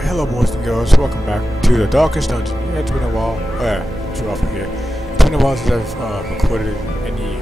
Hello boys and girls, welcome back to the Darkest Dungeon. Yeah, it's been a while. Oh yeah, it's rough here. It's been a while since I've uh, recorded any...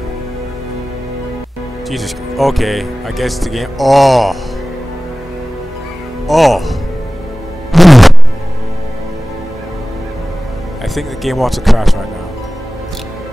Jesus, okay, I guess the game... Oh! Oh! I think the game wants to crash right now.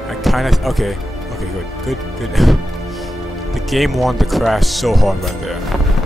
I kinda... Okay, okay, good, good, good. the game wanted to crash so hard right there.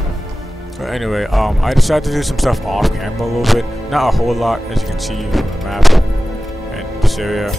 But anyway, um, I decided to do some stuff off camera a little bit. Not a whole lot, as you can see from the map and this area.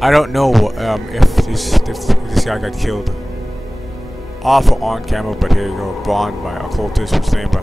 I don't know um, if this if this guy got killed off or on camera, but here you go, Bond by occultist, was named by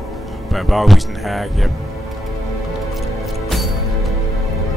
by Valwiesen Hag. Yep.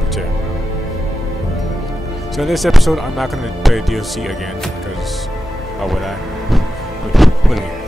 But yeah. So in this episode, I'm not gonna play DLC again because why would I?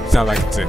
It's not like it's a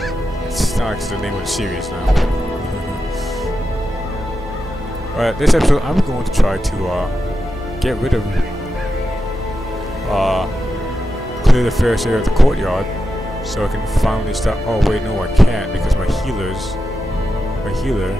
not the name of the series now. Alright, this episode I'm going to try to uh, get rid of uh, clear the fairest area of the courtyard so I can finally start oh wait no I can't because my healers my healer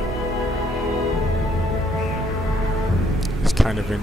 is kind of in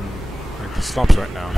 like the slumps right now.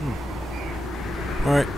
Hmm. Alright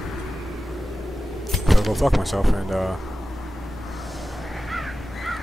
I'll go fuck myself and uh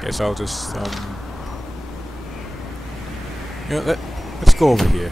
guess I'll just um you know let let's go over here.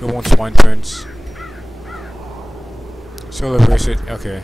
Go on swine turns. Solar bracelet, okay.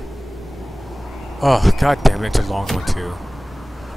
Oh god damn it, it's a long one too.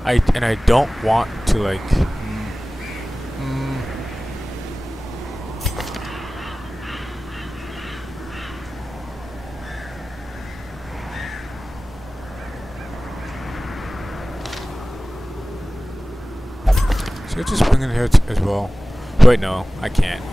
I and I don't want to like mm, mm, So just bring in here as well. Wait, no, I can't.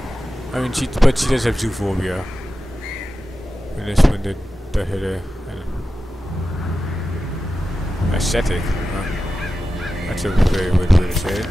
I mean, she, but she does have zoophobia. And this one did that hit her. Ascetic. Huh? That's a very weird way to say it.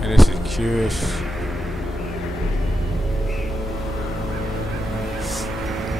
And this is curious.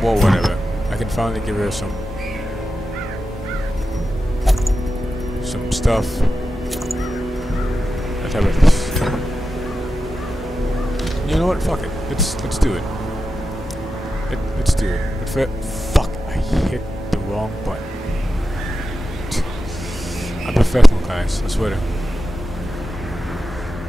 Well, whatever. I can finally give her some some stuff. Let's have this. You know what? Fuck it. Let's let's do it. Let, let's do it. For, fuck, I hit the wrong button. I'm professional, guys. I swear to.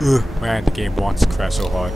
Ugh, man, the game wants to crash so hard.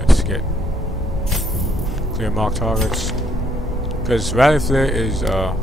Let's get clear mark targets. Because Rally Flare is uh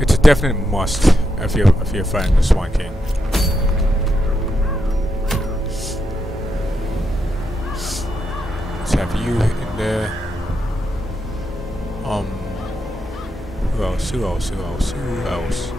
it's a definite must if you're if you're fighting the Swine King. Let's have you in there. Um who else? Who else? Who else? Who else?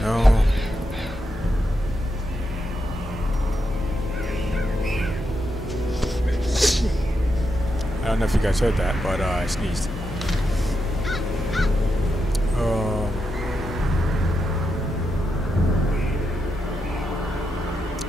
No. I don't know if you guys heard that, but uh, I sneezed. Um,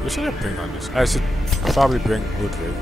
what should I bring on this? I should probably bring Ludwig.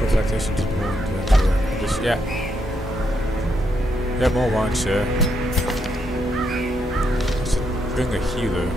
Reflectation to the just, yeah. Yeah, more wine, sir. I should bring a healer.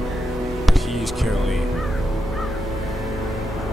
He's currently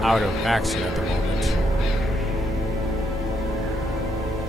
out of action at the moment.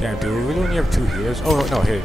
Damn, dude, we only have two healers? Oh, no, hey.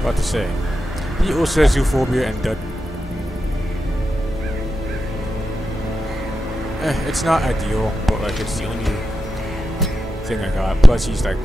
About to say. He also has Zoophobia and Dud. Eh, it's not ideal, but like, it's the only thing I got. Plus, he's like,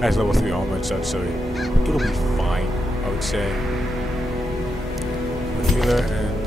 has level 3 armor and such, so it'll be fine, I would say. A healer and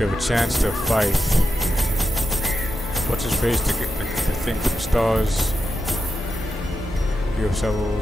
We have a chance to fight. What's his face to get the, thing from stars? You have several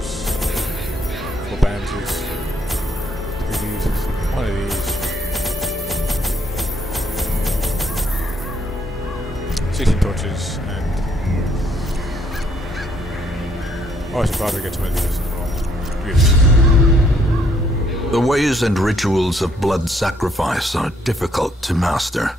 or bandages. These, one of these. 16 torches and... Oh, I should probably get some of these as well. The ways and rituals of blood sacrifice are difficult to master.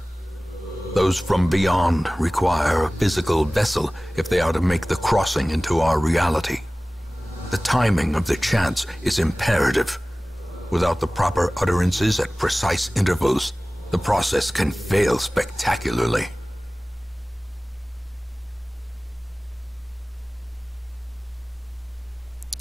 Those from beyond require a physical vessel if they are to make the crossing into our reality. The timing of the chants is imperative. Without the proper utterances at precise intervals, the process can fail spectacularly.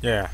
Yeah.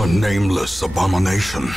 A nameless abomination.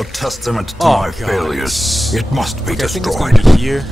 A testament to Oh, my God. failures. It must be Okay, I think it's destroyed. gonna be here.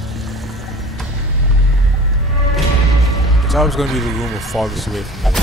It's always gonna be the room of farthest away from me.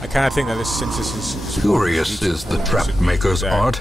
I kind of think that this, since this is Curious is the trap maker's art.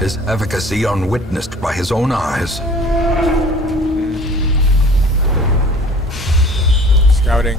His efficacy unwitnessed by his own eyes. Scouting.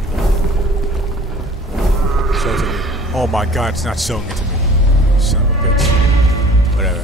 Show it to me. Oh my god, it's not showing it to me. Whatever.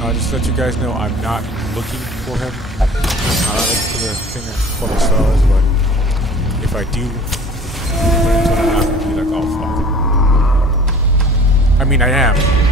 Uh, just let you guys know, I'm not looking for him. I'm not looking for the thing that the stars, but if I do I'm like, oh fuck. I mean, I am.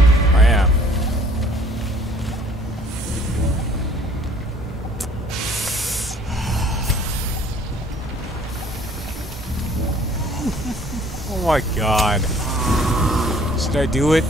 My god. Should I do it?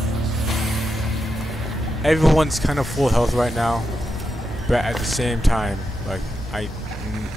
Everyone's kind of full health right now, but at the same time, like, I. Mm,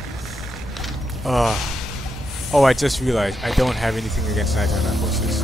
uh, oh, I just realized I don't have anything against nighttime horses.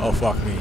Oh, fuck me.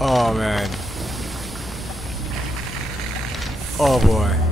Oh, man. Oh, boy.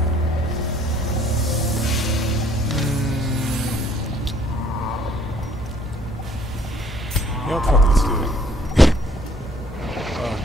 Fuck, do it. Uh.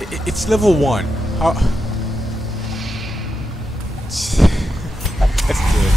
I- i- it's level one. How? Let's do it.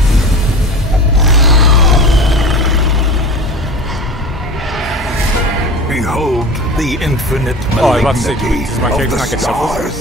Behold the infinite Oh, I was about to say, malignity does my of the stars.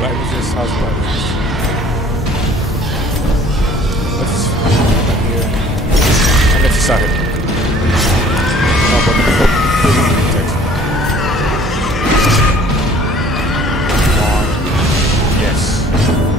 That was just how's on. Yes.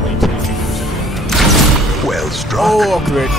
22%. Well struck. Oh, great.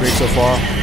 Great so far.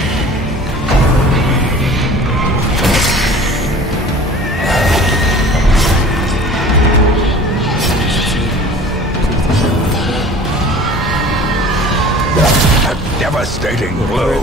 A devastating blow.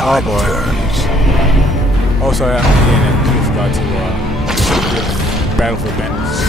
The boy. turns. Also, I'm again, I completely forgot to uh, battle for bandits.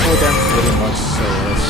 Oh, damage pretty much, so let's,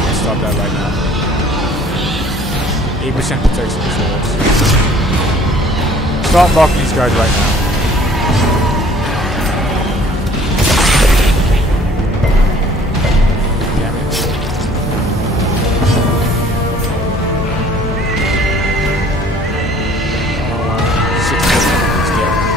let's stop that right now. 8% protection, so let's stop blocking these guys right now.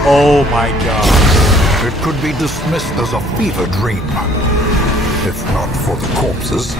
Oh my god. It could be dismissed as a fever dream. If not for the corpses.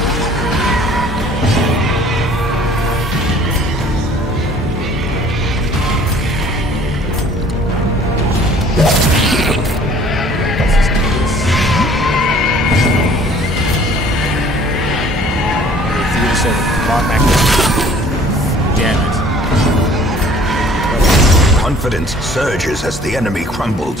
As the enemy crumbles.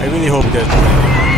I really hope he doesn't do anything.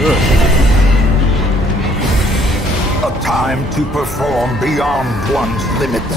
Good. A time to perform beyond one's limits.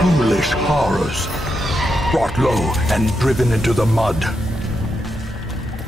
Foolish horrors. Brought low and driven into the mud.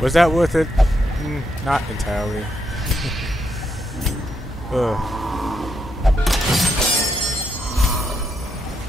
Was that worth it? Mm, not entirely. Ugh.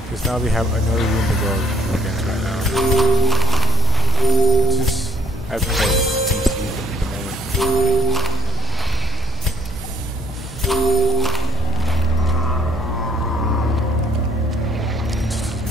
Because now we have another room to go against right now. Just having a DC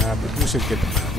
at the should get the map.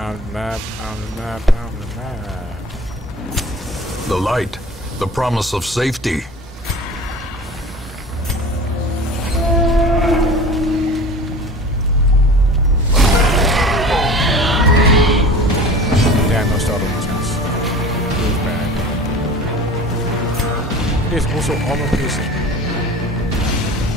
On the map, on the map, on the map. The light, the promise of safety.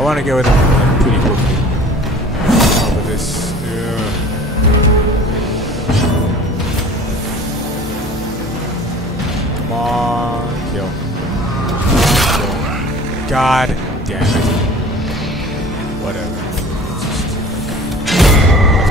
I want to get with him like, pretty quickly. Oh, but this. Yeah. Come on, kill. God damn it. Whatever.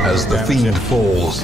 As the Damage fiend falls,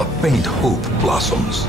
a faint hope blossoms.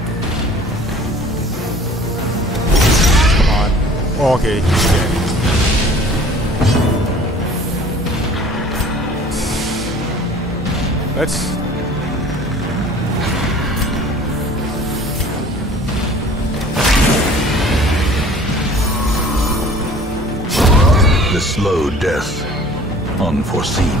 Unforeseen.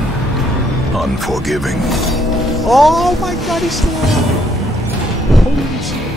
Unforgiving. Oh my god, he's still alive. Holy shit.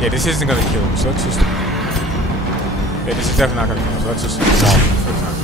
Yeah, this isn't gonna kill him, so let's just. Yeah, this is definitely not gonna kill him, so let's just solve him for time.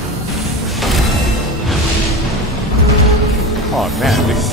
Oh man, this.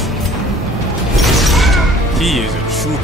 He is a trooper.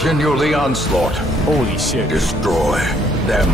Continue the onslaught. Holy shit. Destroy them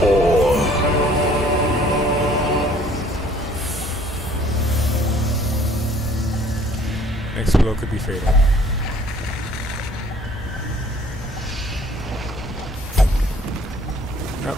all. Next blow could be fatal. Nope.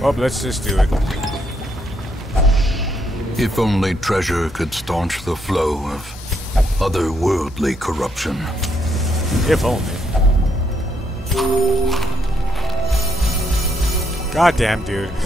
Well, let's just do it. If only treasure could staunch the flow of otherworldly corruption. If only. Goddamn, dude.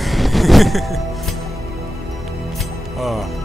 oh.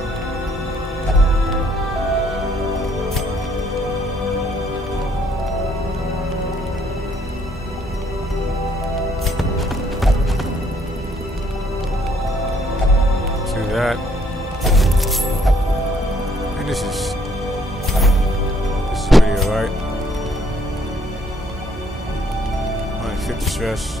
56.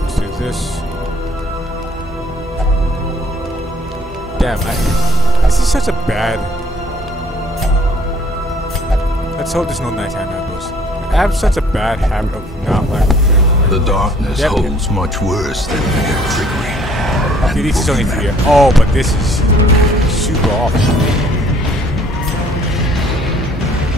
Let's do this. Damn, I, this is such a bad... Let's hope there's no nighttime apples. I have such a bad habit of not. The darkness holds much worse than the trickery mere trickery. Okay, this is only three. Oh, but this is super awful.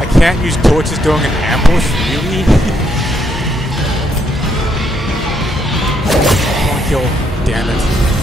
I can't use torches during an ambush, really? kill, damn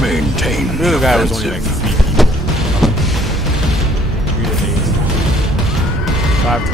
Maintain The other guy was only like three people. Three to eight. Five to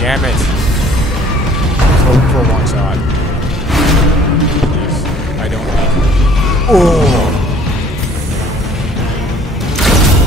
Damn it. For one shot. Please. I don't need Oh!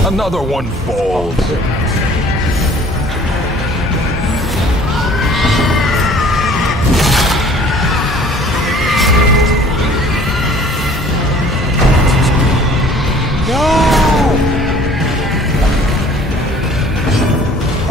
Another one falls. No!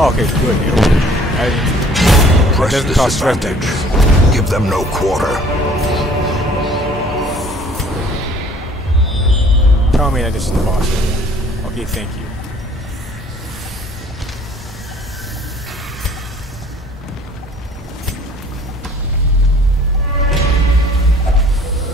Oh, okay, good. I, Press doesn't cost stress. Give them no quarter. tell me that this is the boss. Okay, thank you.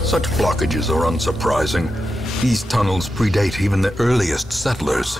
Such blockages are unsurprising. These tunnels predate even the earliest settlers.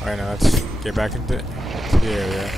Alright, now let's get back into to the area.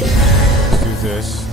Let's do this.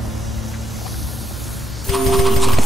Eat some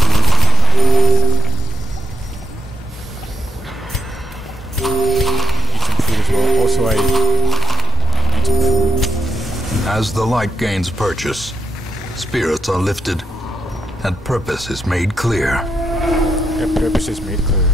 food. Eat some food as well. Also, I eat some food. As the light gains purchase, spirits are lifted, and purpose is made clear. Their purpose is made clear.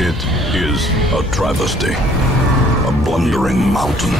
It is a travesty. A blundering mountain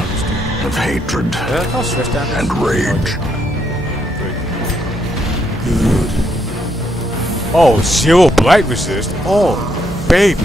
of hatred Did that cause stress damage? and rage. Good. Good. Oh, zero blight resist. Oh, baby.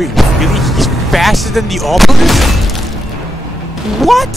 Wait, really? He's faster than the Obelisk? What?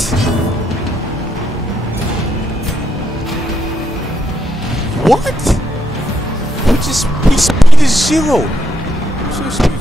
What? Which is his speed is zero. Speed.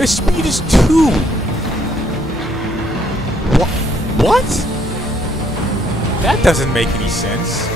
His speed is two. What? What? That doesn't make any sense.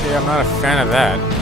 Okay, I'm not a fan of that.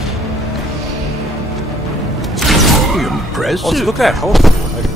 Impressive. Also, look at that health pool. Like,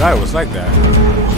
I it was like that.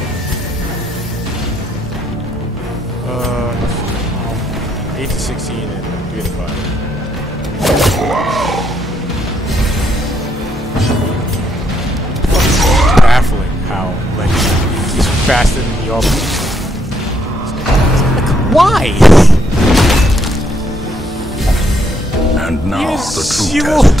And now Yes, the true test.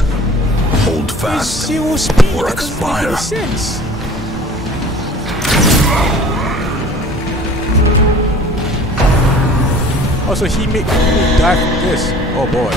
Hold There's fast. speed. Or That doesn't make any expire. Oh, so he made he die from this. Oh boy.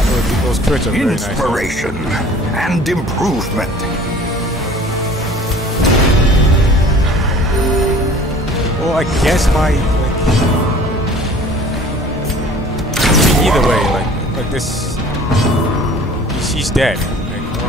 Oh, those crits are very nice. Inspiration and improvement. Oh, I guess my either way, like like this, he's, he's dead. Like,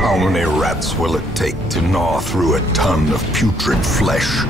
How many rats will it take to gnaw through a ton of putrid flesh?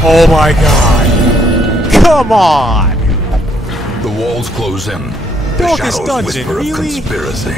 Oh my god! Come on! The walls close in. The Darkest shadows dungeon, whisper really? of conspiracy.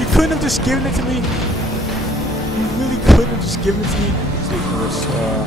You couldn't have just given it to me. You really couldn't have just given it to me. Let's, uh,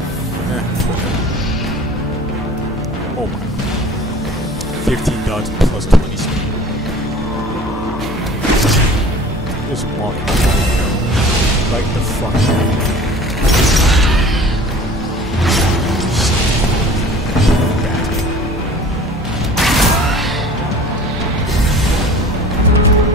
eh. Oh my. 15 dodge plus 20 speed. Just walk. Like the fuck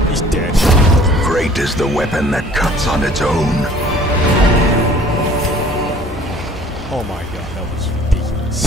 He's dead. Great is the weapon that cuts on its own. Oh my god, that was ridiculous.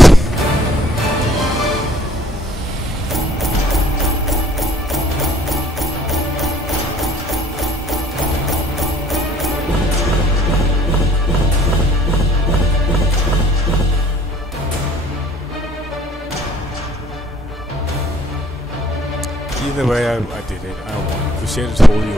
Either way, I, I did it. I won. Crusaders Holy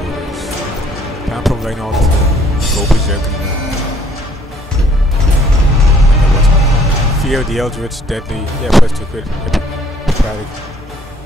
Of the Eldritch, Deadly, yeah, plus two crit, Hippocratic,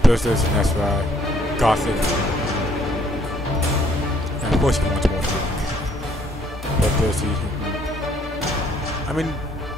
Bloodthirst, Nesrai, Gothic, and of course he wants more healing. Bloodthirsty. I mean,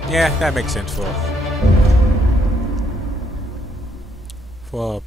yeah, that makes sense for for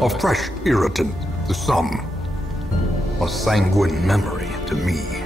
A fresh irritant the sum. A sanguine memory to me.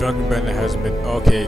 Drunken that hasn't been. Okay,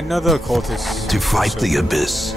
Another. To fight the abyss,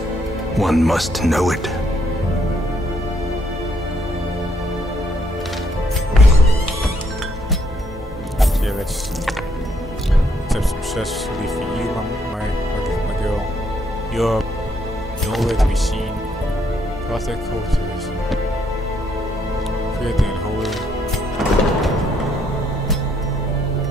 one must know it.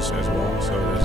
Thing as well, so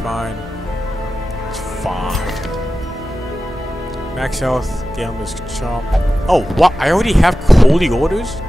fine. It's fine. Max health, Gambler's Charm. Oh, what? I already have Holy Orders?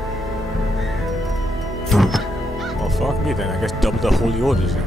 Well, fuck me then. I guess double the Holy Orders then.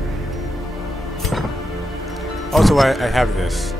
Also, I, I have this.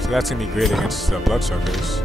So that's gonna be great against the Bloodsuckers.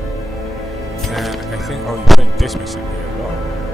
And I think, oh, you're putting Dismiss in here as well.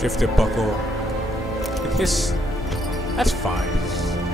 Drifter Buckle. Like this, that's fine.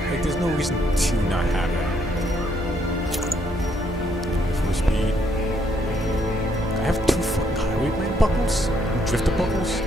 Like there's no reason to not have it. Full speed. I have two fucking highwayman buckles? Drifter buckles?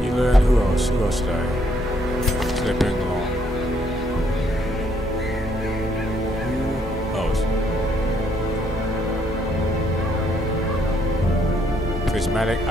Healer and who else? Who else should I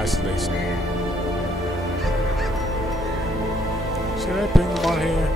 isolation. Should I bring them on here?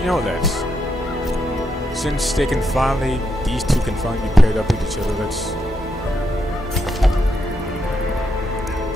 You know that's since they can finally these two can finally be paired up with each other, let's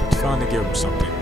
let's finally give them something.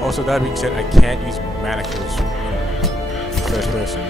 Also that being said, I can't use manacles in first person.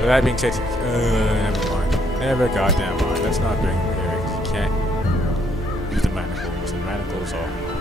But that being said, uh, never mind. Never goddamn mind. Let's not bring here. You can't use the manacles. The manacles they're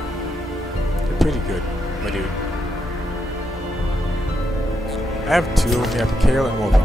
pretty good, my dude. I have two We have Kale and.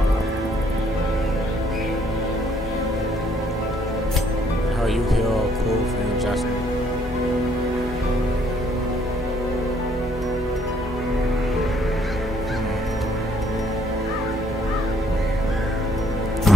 And how are you kill Clove and.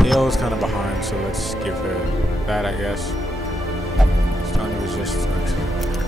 Kale is kind of behind, so let's give her that, I guess. Stunning resist,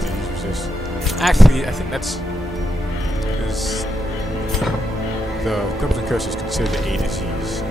disease resist. Actually, I think that's is the Crimson Curse is considered a disease.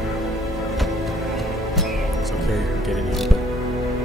It's okay, you can get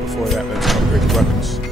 before that, let's upgrade the weapons.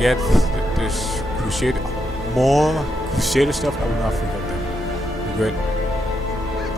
Get this Crusade, more Crusader stuff. I will not forget them. Good.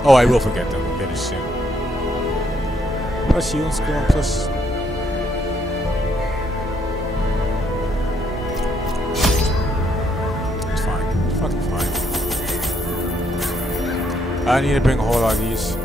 Oh, I will forget them. Get it soon. Plus healing skill, plus. It's fine. It's fucking fine. I need to bring a whole lot of these.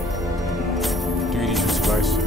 Three of these would suffice.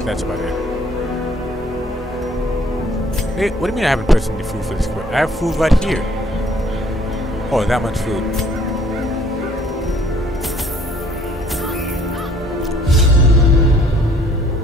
That, that's about it. Hey, what do you mean I haven't purchased any food for this quest? I have food right here. Oh, that much food.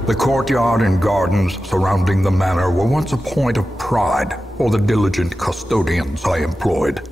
The courtyard and gardens surrounding the manor were once a point of pride for the diligent custodians I employed.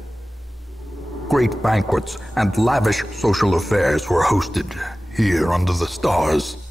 Great banquets and lavish social affairs were hosted here under the stars.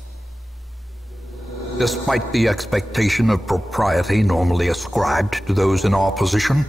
Despite the expectation of propriety normally ascribed to those in our position,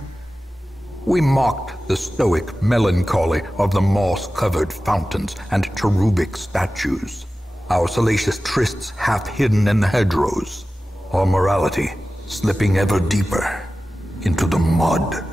we mocked the stoic melancholy of the moss-covered fountains and cherubic statues, our salacious trysts half hidden in the hedgerows, our morality slipping ever deeper into the mud.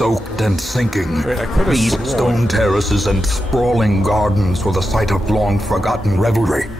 Soaked and sinking. Wait, These sworn- stone terraces and sprawling gardens were the site of long forgotten revelry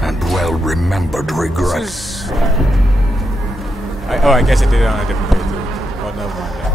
and well remembered regrets. Is... I, oh, I guess I did it on a different playthrough. Oh, never mind that.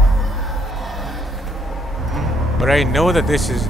But I know that this is...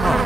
Huh.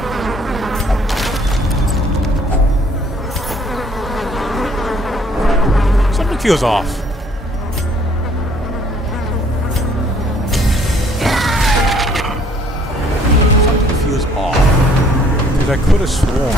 Something feels off. Because I could have sworn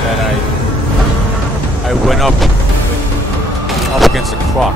that I I went up up against a clock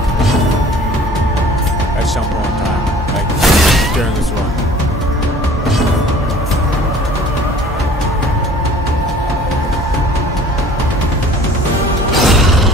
at some point in time, like during this run.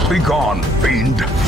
Be gone, fiend.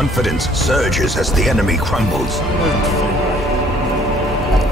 Confidence surges as the enemy crumbles. Doesn't feel right.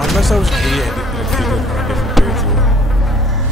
Unless I was really a, in a different, a playthrough.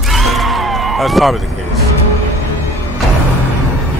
That was probably the case.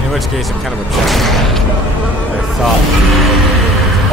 In which case, I'm kind of objecting. I thought.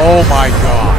Oh my god.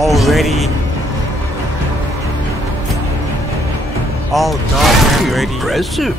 Already. Oh, goddamn ready. Impressive.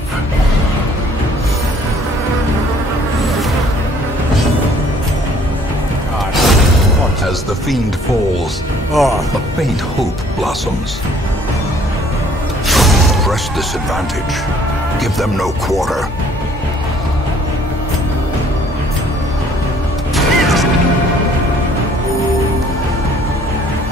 As the fiend falls, Oh. a faint hope blossoms. Press this advantage. Give them no quarter.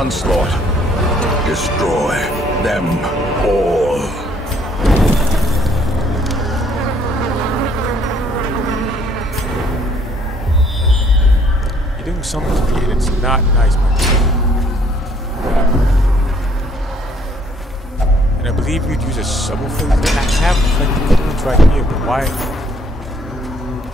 Onslaught. Destroy them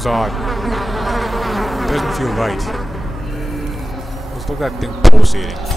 Feels odd. Doesn't feel right. Let's look at that thing pulsating.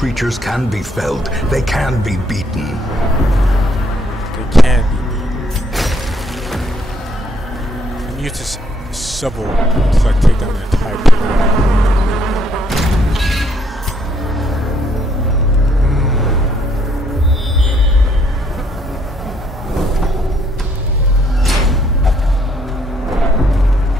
Creatures can be felled. They can be beaten. They can be beaten. And use this subtle to like take down an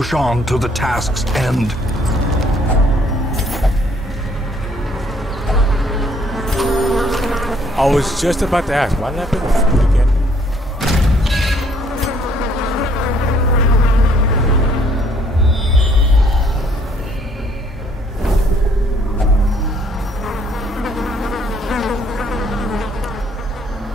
Push on to the task's end. I was just about to ask, why did I the food again?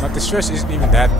But the stress isn't even that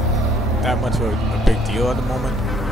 that much of a big deal at the moment.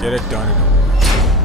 Get it done.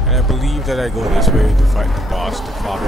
And I believe that I go this way to fight the boss the clock.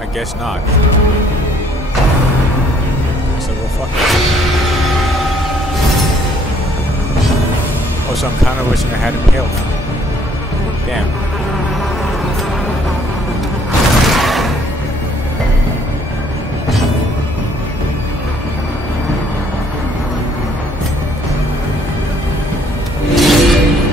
I guess not. So go fuck it. Also, I'm kind of wishing I had impaled now. Damn.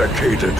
Eradicated.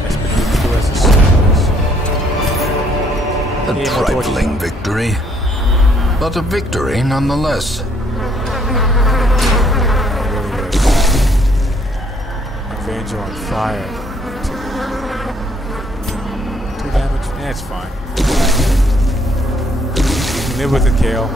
That's been useful as a service. A Yeah, more towards trifling victory. But a victory nonetheless. My veins are on fire. Two damage? Yeah, it's fine. You can live with it, Kale.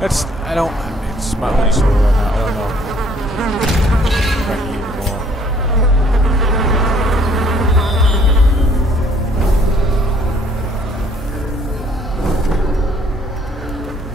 That's. I don't. It's my only sword right now. I don't know.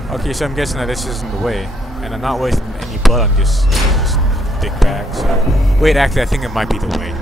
Okay, so I'm guessing that this isn't the way, and I'm not wasting any blood on this, this dick bag. So, wait, actually, I think it might be the way.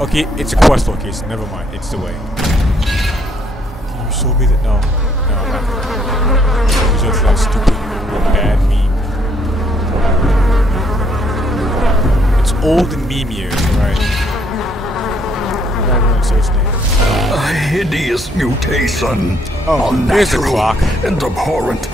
Okay, it's a quest location. Never mind, it's the way. Can you show me that? No, no, not. gonna. Resort that stupid bad meme. Old meme years, right? I'm not gonna say its name. A hideous mutation. Oh, Unnatural clock. And abhorrent.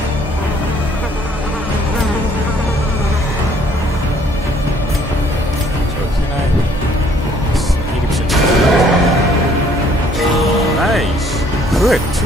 So can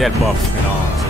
that buff and all.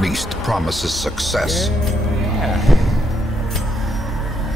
Least promises success.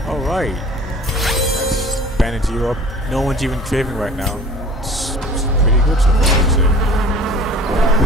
Alright. Let's bandage you up. No one's even craving right now. It's, it's pretty good so far, I would say.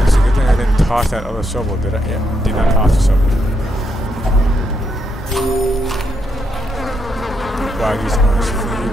It's a good thing I didn't toss that other shovel, did I? Yeah, did not toss the shovel. Wow, these ones free.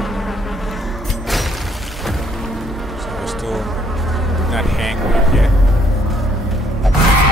So we're still not hangry yet.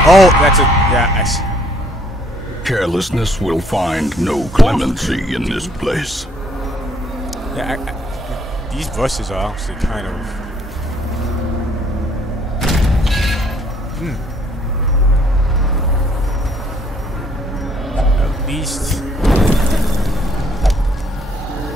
Oh, that's a yeah. I s- Carelessness will find no clemency in this place. Yeah, I, I, these verses are actually kind of. Hmm. At least.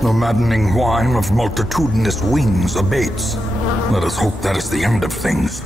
The maddening whine of multitudinous wings abates. Let us hope that is the end of things.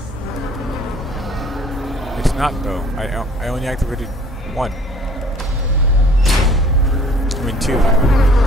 Not though. I I only activated one. I mean two.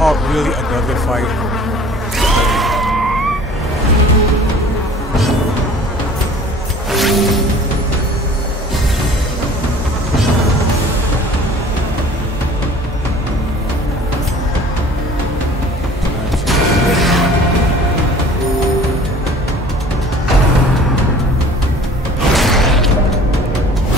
Oh, really? Another fight?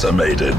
Decimated.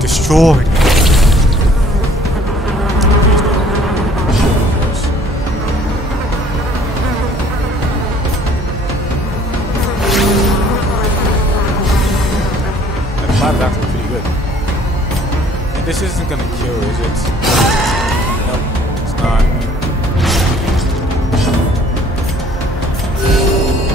Destroyed.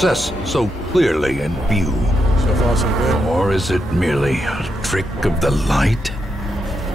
Success so clearly in view. So far, so good. Or is it merely a trick of the light?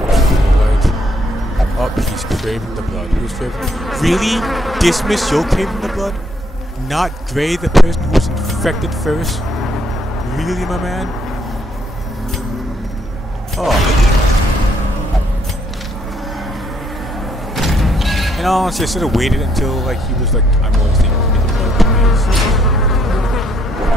Right. Oh, he's craving the blood. Who's craving? Really? Dismiss your craving the blood? Not Gray, the person who was infected first? Really, my man? Oh. And honestly, I should have waited until like he was like, I'm always thinking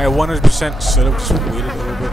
I 100% should have just waited a little bit.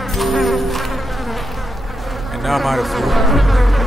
And now I'm out of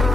food.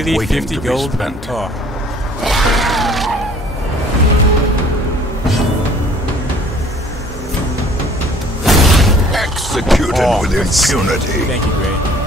Really, Waiting 50 gold? spent. Oh. Executed Oh, with impunity. Thank you, Gray.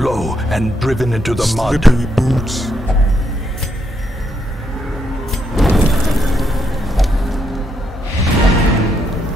Low and driven into the mud. Slippery boots.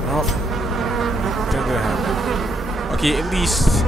Oh. Didn't gonna happen. Okay, at least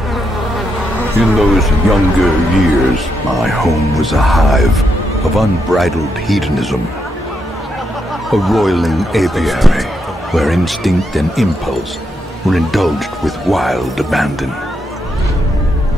In those younger years, my home was a hive of unbridled hedonism. A roiling apiary where instinct and impulse were indulged with wild abandon.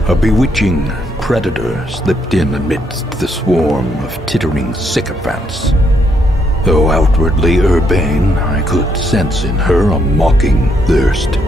A bewitching predator slipped in amidst the swarm of tittering sycophants. Though outwardly urbane, I could sense in her a mocking thirst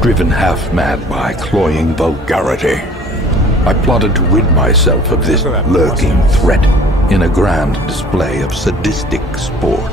driven half mad by cloying vulgarity. I plotted to rid myself of this lurking threat in a grand display of sadistic sport.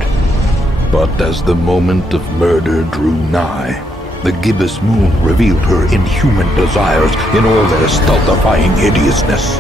But as the moment of murder drew nigh, the gibbous moon revealed her inhuman desires in all their stultifying hideousness.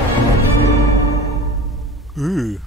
Ooh.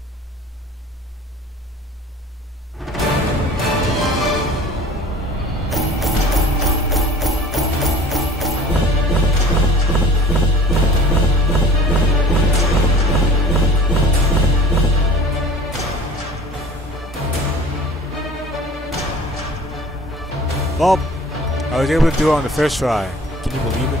Do it on the first try. Can you believe it?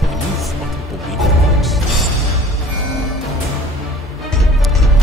Can you fucking believe it? folks?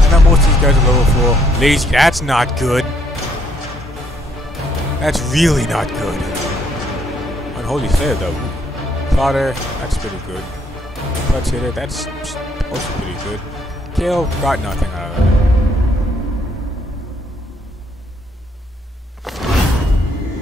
I know most of these guys are level 4. Lazy, that's not good. That's really not good. Unholy Slayer though. Plotter, that's pretty good. Clutch Hitter, that's also pretty good. Kale got nothing out of that.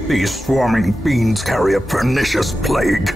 These swarming fiends carry a pernicious plague.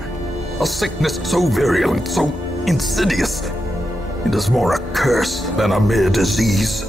A sickness so virulent, so insidious. It is more a curse than a mere disease.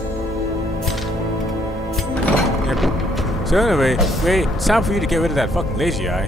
Yep. So anyway, wait, it's time for you to get rid of that fucking lazy eye.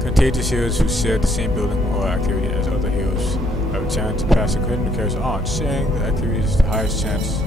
Contagious heroes who share the same building or activity as other heroes have a chance to pass the critical carries on, saying the activity is the highest chance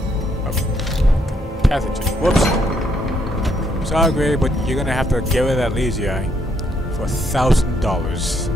of pathogen. Whoops. Sorry, Gray, but you're gonna have to give of that lazy eye. for a thousand dollars.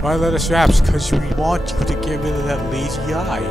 Why leather straps? Because we want you to rid of that lazy eye.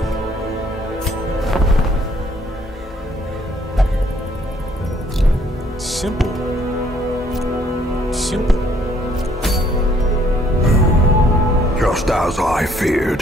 Simple. Simple. Just as I feared.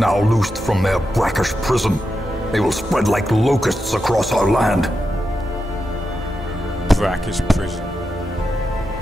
Now loosed from their brackish prison, they will spread like locusts across our land. Brackish prison.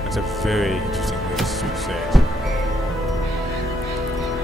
That's a very interesting way to say it.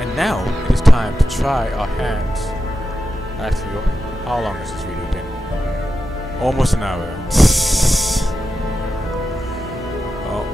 And now it is time to try our hands. Actually, how long has this video been? Almost an hour. well,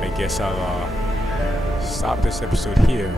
I guess I'll uh, stop this episode here.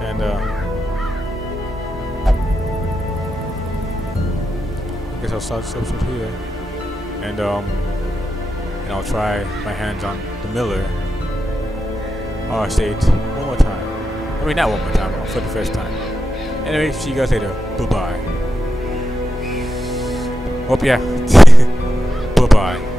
And uh, guess I'll stop this episode here. And um, and I'll try my hands on the Miller R State one more time. I mean, not one more time, for the first time. Anyway, see you guys later. Bye bye. Hope yeah. bye bye.